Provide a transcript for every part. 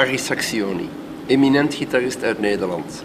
Harry Saxioni, eminent gitarist uit Nederland.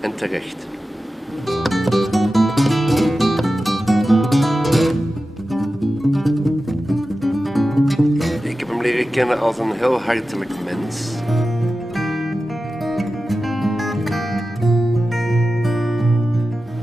En terecht. Ik heb hem leren kennen als een heel hartelijk mens.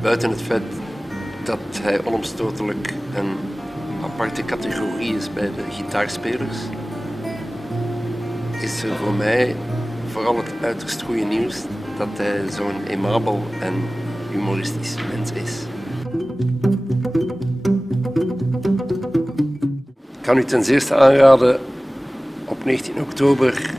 Buiten het feit dat hij onomstotelijk een aparte categorie is bij de gitaarspelers, is er voor mij vooral het uiterst goede nieuws dat hij zo'n aimabel en humoristisch mens is. Ik kan u ten zeerste aanraden op 19 oktober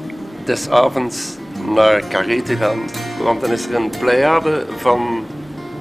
des avonds naar Carré te gaan, want dan is er een pleiade van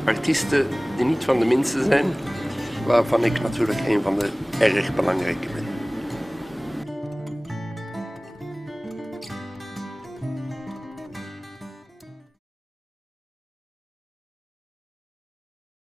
artiesten die niet van de minste zijn, waarvan ik natuurlijk een van de erg belangrijke ben.